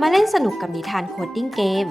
มาเล่นสนุกกับนิทานโคดดิ้งเกม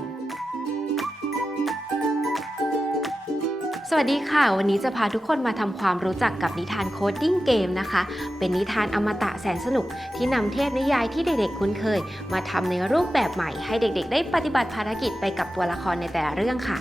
สวัสดีค่ะ วันนี้จะพาทุกคนมาทำความรู้จักกับนิทานโคดดิ้งเกมนะคะ เป็นนิทานอมตะแสนสนุกที่นำเทพนิยายที่เด็กๆคุ้นเคย มาทำในรูปแบบใหม่ให้เด็กๆ ได้ปฏิบัติภารกิจไปกับตัวละครในแต่ละเรื่องค่ะ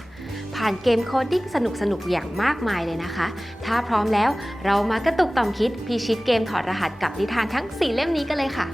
ผ่านเกมโคดดิ้งสนุกๆอย่างมากมายเลยนะคะ ถ้าพร้อมแล้วเรามากระตุกต่อมคิดพิชิตเกมถอดรหัสกับนิทานทั้ง 4 เล่มนี้กันเลยค่ะ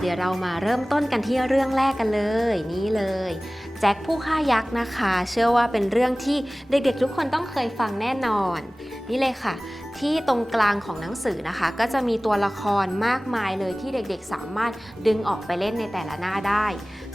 เดี๋ยวเรามาเริ่มต้นกันที่เรื่องแรกกันเลยนี่เลยแจ็คผู้ฆ่ายักษ์นะคะ เชื่อว่าเป็นเรื่องที่เด็กๆทุกคนต้องเคยฟังแน่นอน นี่เลยค่ะ ที่ตรงกลางของหนังสือนะคะ ก็จะมีตัวละครมากมายเลยที่เด็กๆ สามารถดึงออกไปเล่นในแต่ละหน้าได้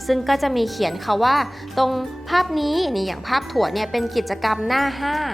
ซึ่งก็จะมีเขียนค่ะว่า ตรงภาพนี้นี่อย่างภาพถั่วเนี่ยเป็นกิจกรรมหน้า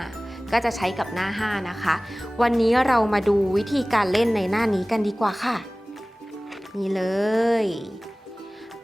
5ก็จะใช้กับหน้า 5 นะคะ วันนี้เรามาดูวิธีการเล่นในหน้านี้กันดีกว่าค่ะ นี่เลย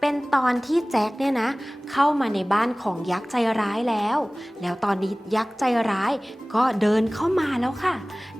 เป็นตอนที่แจ็คเนี่ยนะ เข้ามาในบ้านของยักษ์ใจร้ายแล้ว แล้วตอนนี้ยักษ์ใจร้ายก็เดินเข้ามาแล้วค่ะ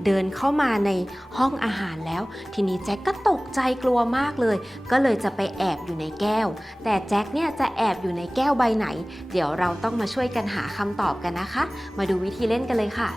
เดินเข้ามาในห้องอาหารแล้ว ทีนี้แจ็คก็ตกใจกลัวมากเลย ก็เลยจะไปแอบอยู่ในแก้ว แต่แจ็คเนี่ยจะแอบอยู่ในแก้วใบไหน เดี๋ยวเราต้องมาช่วยกันหาคำตอบกันนะคะ มาดูวิธีเล่นกันเลยค่ะ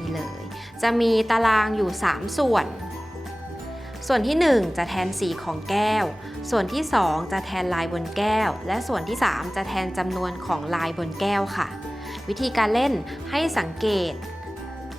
นี่เลยจะมีตารางอยู่ 3 ส่วน ส่วนที่ 1 จะแทนสีของแก้ว ส่วนที่ 2 จะแทนลายบนแก้ว และส่วนที่ 3 จะแทนจำนวนของลายบนแก้วค่ะ วิธีการเล่นให้สังเกต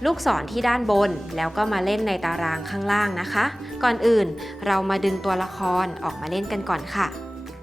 ลูกศรที่ด้านบนแล้วก็มาเล่นในตารางข้างล่างนะคะ ก่อนอื่นเรามาดึงตัวละครออกมาเล่นกันก่อนค่ะ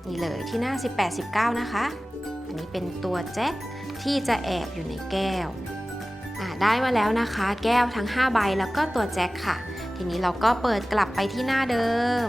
นี่เลยที่หน้า 18-19 นะคะ อันนี้เป็นตัวแจ็คที่จะแอบอยู่ในแก้วได้มาแล้วนะคะ แก้วทั้ง 5 ใบแล้วก็ตัวแจ็คค่ะ ทีนี้เราก็เปิดกลับไปที่หน้าเดิม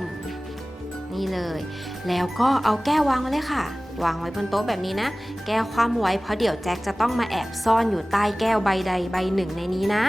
นี่เลย แล้วก็เอาแก้ววางไว้เลยค่ะ วางไว้บนโต๊ะแบบนี้นะ แก้วคว่ำไว้เพราะเดี๋ยวแจ็คจะต้องมาแอบซ่อนอยู่ใต้แก้วใบใดใบหนึ่งในนี้นะ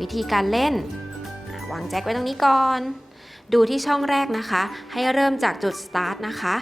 วิธีการเล่นวางแจ็คไว้ตรงนี้ก่อน ดูที่ช่องแรกนะคะ ให้เริ่มจากจุดสตาร์ทนะคะ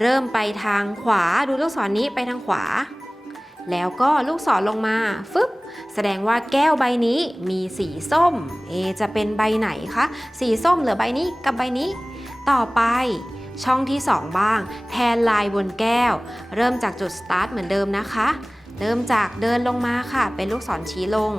เริ่มไปทางขวาดูลูกศรนนี้ไปทางขวา แล้วก็ลูกศรลงมาฟึบแสดงว่าแก้วใบนี้มีสีส้ม เอ จะเป็นใบไหนคะ สีส้มเหลือใบนี้กับใบนี้ ต่อไปช่องที่ 2 บ้าง แทนลายบนแก้ว เริ่มจากจุดสตาร์ทเหมือนเดิมนะคะ เริ่มจากเดินลงมาค่ะ เป็นลูกศรชี้ลง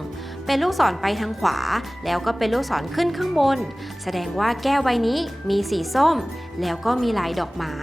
เป็นลูกศรไปทางขวา แล้วก็เป็นลูกศรขึ้นข้างบน แสดงว่าแก้วใบนี้มีสีส้ม แล้วก็มีลายดอกไม้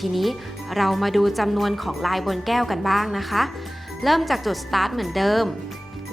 ทีนี้เรามาดูจำนวนของลายบนแก้วกันบ้างนะคะ เริ่มจากจุดสตาร์ทเหมือนเดิม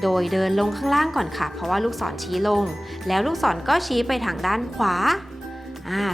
โดยเดินลงข้างล่างก่อนค่ะ เพราะว่าลูกศรชี้ลง แล้วลูกศรก็ชี้ไปทางด้านขวา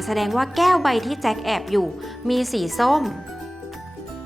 แสดงว่าแก้วใบที่แจ็คแอบอยู่ มีสีส้ม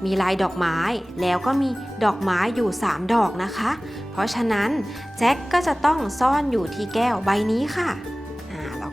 มีลายดอกไม้ แล้วก็มีดอกไม้อยู่ 3 ดอกนะคะ เพราะฉะนั้นแจ็คก็จะต้องซ่อนอยู่ที่แก้วใบนี้ค่ะ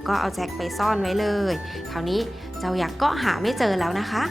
ก็เอาแจ็คไปซ่อนไว้เลย คราวนี้เจ้ายักษ์ก็หาไม่เจอแล้วนะคะ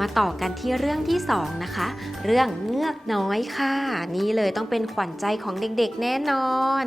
มาต่อกันที่เรื่องที่2นะคะ เรื่องเงือกน้อยค่ะ นี่เลยต้องเป็นขวัญใจของเด็กๆแน่นอน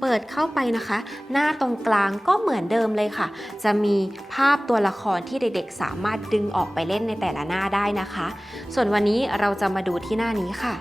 เปิดเข้าไปนะคะ หน้าตรงกลางก็เหมือนเดิมเลยค่ะ จะมีภาพตัวละครที่เด็กๆ สามารถดึงออกไปเล่นในแต่ละหน้าได้นะคะ ส่วนวันนี้เราจะมาดูที่หน้านี้ค่ะ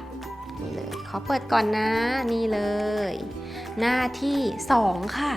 นี่เลยขอเปิดก่อนนะนี่เลย หน้าที่ 2 ค่ะ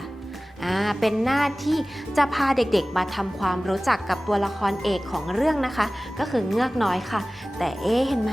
อ่าเป็นหน้าที่จะพาเด็กๆ มาทำความรู้จักกับตัวละครเอกของเรื่องนะคะ ก็คือเงือกน้อยค่ะ แต่เอ๊เห็นไหม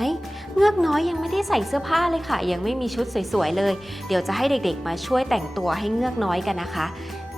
เงือกน้อยยังไม่ได้ใส่เสื้อผ้าเลยค่ะ ยังไม่มีชุดสวยๆเลย เดี๋ยวจะให้เด็กๆ มาช่วยแต่งตัวให้เงือกน้อยกันนะคะ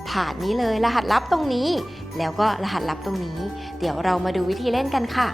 ผ่านนี้เลยรหัสลับตรงนี้ แล้วก็รหัสลับตรงนี้ เดี๋ยวเรามาดูวิธีเล่นกันค่ะ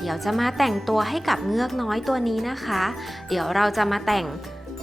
เดี๋ยวจะมาแต่งตัวให้กับเงือกน้อยตัวนี้นะคะ เดี๋ยวเราจะมาแต่ง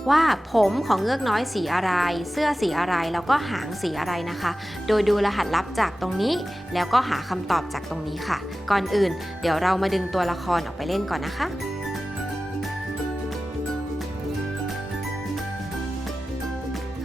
ว่าผมของเงือกน้อยสีอะไร เสื้อสีอะไรแล้วก็หางสีอะไรนะคะ โดยดูรหัสลับจากตรงนี้ แล้วก็หาคำตอบจากตรงนี้ค่ะ ก่อนอื่น เดี๋ยวเรามาดึงตัวละครออกไปเล่นก่อนนะคะ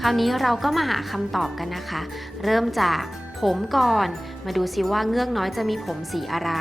คราวนี้เราก็มาหาคำตอบกันนะคะ เริ่มจากผมก่อน มาดูซิว่าเงือกน้อยจะมีผมสีอะไร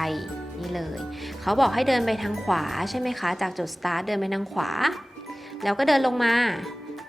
นี่เลย เขาบอกให้เดินไปทางขวาใช่ไหมคะ จากจุดสตาร์ทเดินไปทางขวา แล้วก็เดินลงมา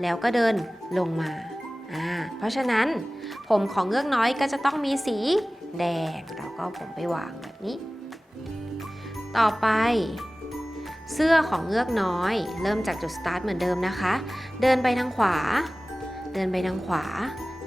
แล้วก็เดินลงมาอ่าเพราะฉะนั้นผมของเงือกน้อยก็จะต้องมีสีแดงเราก็ผมไปวางแบบนี้ ต่อไป เสื้อของเงือกน้อย เริ่มจากจุดสตาร์ทเหมือนเดิมนะคะ เดินไปทางขวา เดินไปทางขวา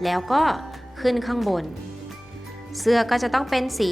แล้วก็ขึ้นข้างบน เสื้อก็จะต้องเป็นสี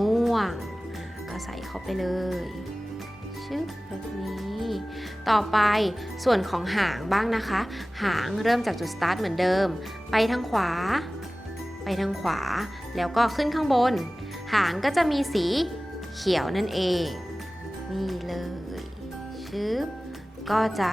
ม่วง ก็ใส่เข้าไปเลยชึบแบบนี้ ต่อไปส่วนของหางบ้างนะคะ หางเริ่มจากจุดสตาร์ทเหมือนเดิม ไปทางขวา ไปทางขวา แล้วก็ขึ้นข้างบน หางก็จะมีสีเขียวนั่นเอง นี่เลยชึบก็จะ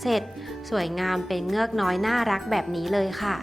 เสร็จสวยงามเป็นเงือกน้อยน่ารักแบบนี้เลยค่ะ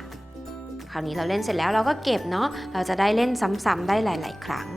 คราวนี้เราเล่นเสร็จแล้วเราก็เก็บเนาะเราจะได้เล่นซ้ำๆได้หลาย ๆ ครั้ง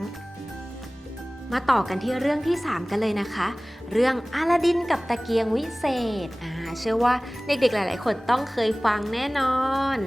มาต่อกันที่เรื่องที่ 3 กันเลยนะคะ เรื่องอาลาดินกับตะเกียงวิเศษอ่าเชื่อว่าเด็กๆหลาย ๆ คนต้องเคยฟังแน่นอน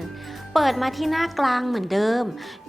เปิดมาที่หน้ากลางเหมือนเดิม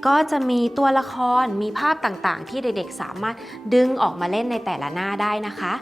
ก็จะมีตัวละครมีภาพต่างๆ ที่เด็กๆ สามารถดึงออกมาเล่นในแต่ละหน้าได้นะคะ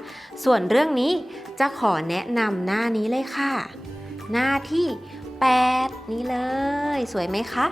ส่วนเรื่องนี้จะขอแนะนำหน้านี้เลยค่ะ หน้าที่ 8 นี้เลย สวยไหมคะ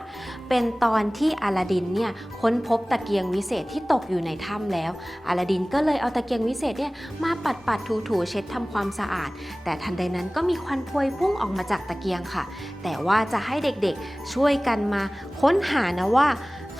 เป็นตอนที่อลาดินเนี่ยค้นพบตะเกียงวิเศษที่ตกอยู่ในถ้ำแล้วอลาดินก็เลยเอาตะเกียงวิเศษเนี่ยมาปัดปัดถูถูๆเช็ดทำความสะอาด แต่ทันใดนั้นก็มีควันพวยพุ่งออกมาจากตะเกียงค่ะ แต่ว่าจะให้เด็กๆช่วยกันมาค้นหานะว่า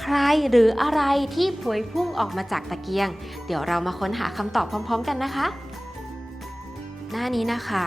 ใครหรืออะไรที่พวยพุ่งออกมาจากตะเกียง เดี๋ยวเรามาค้นหาคำตอบพร้อม ๆ กันนะคะ หน้านี้นะคะ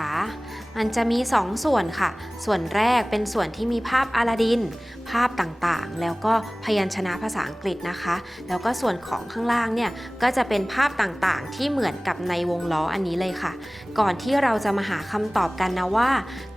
มันจะมี2ส่วนค่ะ ส่วนแรกเป็นส่วนที่มีภาพอลาดิน ภาพต่างๆ แล้วก็พยัญชนะภาษาอังกฤษนะคะ แล้วก็ส่วนของข้างล่างเนี่ยก็จะเป็นภาพต่างๆ ที่เหมือนกับในวงล้ออันนี้เลยค่ะ ก่อนที่เราจะมาหาคำตอบกันนะว่า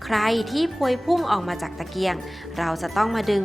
ใครที่พวยพุ่งออกมาจากตะเกียง เราจะต้องมาดึง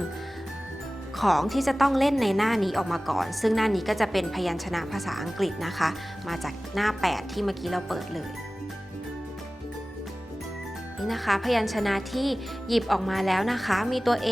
ของที่จะต้องเล่นในหน้านี้ออกมาก่อน ซึ่งหน้านี้ก็จะเป็นพยัญชนะภาษาอังกฤษนะคะ มาจากหน้า 8 ที่เมื่อกี้เราเปิดเลย นี่นะคะ พยัญชนะที่หยิบออกมาแล้วนะคะ มีตัว A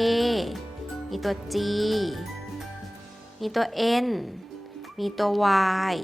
มีตัว G มีตัว N มีตัว Y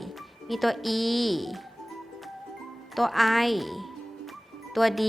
มีตัว E ตัว I ตัว D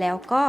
แล้วก็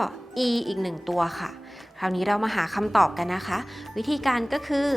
E อีกหนึ่งตัวค่ะ คราวนี้เรามาหาคำตอบกันนะคะ วิธีการก็คือ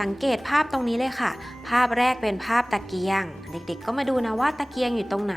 สังเกตภาพตรงนี้เลยค่ะ ภาพแรกเป็นภาพตะเกียง เด็กๆ ก็มาดูนะว่าตะเกียงอยู่ตรงไหน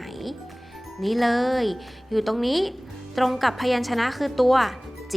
นี่เลย อยู่ตรงนี้ ตรงกับพยัญชนะคือตัว G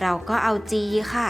เราก็เอา G ค่ะ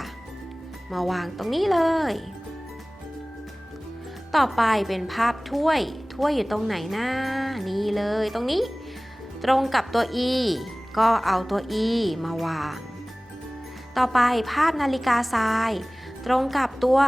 มาวางตรงนี้เลย ต่อไปเป็นภาพถ้วย ถ้วยอยู่ตรงไหนนะ นี่เลยตรงนี้ ตรงกับตัว E ก็เอาตัว E มาวาง ต่อไปภาพนาฬิกาทราย ตรงกับตัว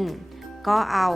N ก็เอา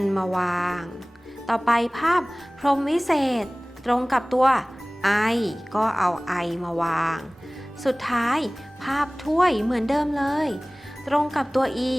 N มาวาง ต่อไปภาพพรมวิเศษ ตรงกับตัว I ก็เอา I มาวาง สุดท้ายภาพถ้วยเหมือนเดิมเลย ตรงกับตัว E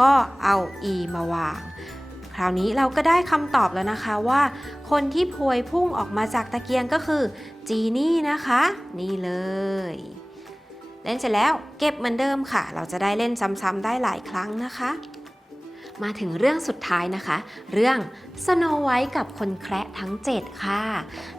ก็เอา E มาวาง คราวนี้เราก็ได้คำตอบแล้วนะคะว่า คนที่พวยพุ่งออกมาจากตะเกียงก็คือจีนี่นะคะ นี่เลย เล่นเสร็จแล้วเก็บเหมือนเดิมค่ะ เราจะได้เล่นซ้ำๆได้หลายครั้งนะคะ มาถึงเรื่องสุดท้ายนะคะ เรื่องสโนไวท์กับคนแคระทั้ง 7 ค่ะ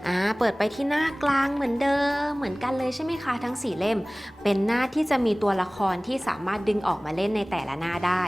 อ่าเปิดไปที่หน้ากลางเหมือนเดิม เหมือนกันเลยใช่ไหมคะทั้ง 4 เล่ม เป็นหน้าที่จะมีตัวละครที่สามารถดึงออกมาเล่นในแต่ละหน้าได้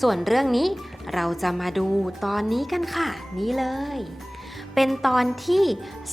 ส่วนเรื่องนี้เราจะมาดูตอนนี้กันค่ะ นี่เลย เป็นตอนที่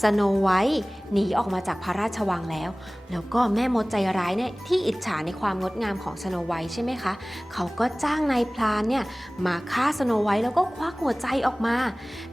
สโนไวท์หนีออกมาจากพระราชวังแล้ว แล้วก็แม่มดใจร้ายเนี่ยที่อิจฉาในความงดงามของสโนไวท์ใช่ไหมคะ เขาก็จ้างนายพลานเนี่ยมาฆ่าสโนไวท์แล้วก็ควักหัวใจออกมา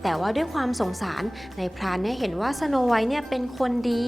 แต่ว่าด้วยความสงสารนายพรานเนี่ยเห็นว่าสโนไวท์เนี่ยเป็นคนดี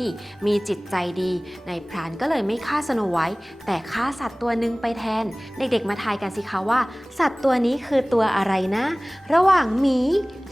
มีจิตใจดีนายพรานก็เลยไม่ฆ่าสโนไวท์แต่ฆ่าสัตว์ตัวหนึ่งไปแทน เด็กๆมาทายกันสิคะว่า สัตว์ตัวนี้คือตัวอะไรนะ ระหว่างหมี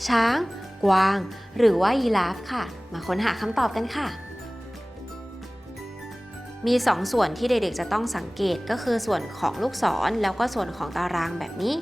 ช้าง กวาง หรือว่ายีราฟค่ะ มาค้นหาคำตอบกันค่ะ มี 2 ส่วนที่เด็กๆจะต้องสังเกตก็คือส่วนของลูกศรแล้วก็ส่วนของตารางแบบนี้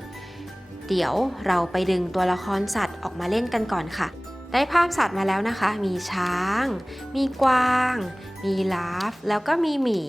เดี๋ยวเราไปดึงตัวละครสัตว์ออกมาเล่นกันก่อนค่ะ ได้ภาพสัตว์มาแล้วนะคะ มีช้าง มีกวาง มีลาฟ แล้วก็มีหมี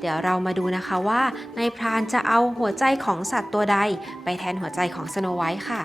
เดี๋ยวเรามาดูนะคะว่า ในายพรานจะเอาหัวใจของสัตว์ตัวใด ไปแทนหัวใจของสโนไวท์ค่ะ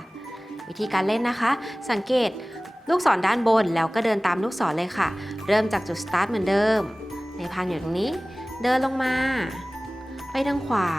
วิธีการเล่นนะคะ สังเกตลูกศรด้านบนแล้วก็เดินตามลูกศรเลยค่ะ เริ่มจากจุดสตาร์ทเหมือนเดิม ในพรานอยู่ตรงนี้ เดินลงมา ไปทางขวา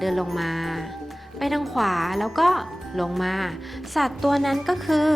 เดินลงมา ไปทางขวาแล้วก็ลงมา สัตว์ตัวนั้นก็คือ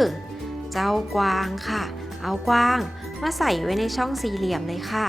เจ้ากวางค่ะ เอากวางมาใส่ไว้ในช่องสี่เหลี่ยมเลยค่ะ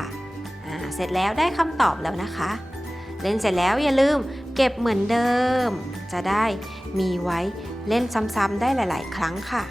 เสร็จแล้วได้คำตอบแล้วนะคะ เล่นเสร็จแล้วอย่าลืมเก็บเหมือนเดิม จะได้มีไว้ เล่นซ้ำๆได้หลาย ๆ ครั้งค่ะ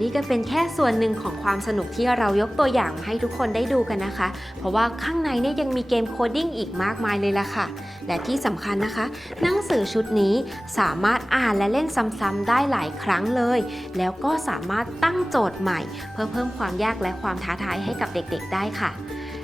นี่ก็เป็นแค่ส่วนหนึ่งของความสนุกที่เรายกตัวอย่างมาให้ทุกคนได้ดูกันนะคะ เพราะว่าข้างในเนี่ยยังมีเกมโคดดิ้งอีกมากมายเลยล่ะค่ะ และที่สำคัญนะคะ หนังสือชุดนี้สามารถอ่านและเล่นซ้ำๆได้หลายครั้งเลย แล้วก็สามารถตั้งโจทย์ใหม่ เพื่อเพิ่มความยากและความท้าทายให้กับเด็กๆ ได้ค่ะ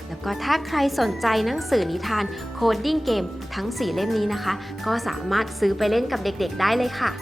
แล้วก็ถ้าใครสนใจหนังสือนิทานโคดดิ้งเกมทั้ง 4 เล่มนี้นะคะ ก็สามารถซื้อไปเล่นกับเด็กๆ ได้เลยค่ะ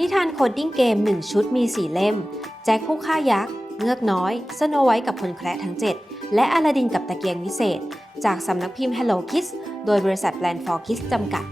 นิทานโคดดิ้งเกม 1 ชุดมี 4 เล่ม แจ็คผู้ฆ่ายักษ์ เงือกน้อย สโนไวท์กับพลแคระทั้ง 7 และอลาดินกับตะเกียงวิเศษ จากสำนักพิมพ์ Hello Kids โดยบริษัทแ Land for Kids จำกัด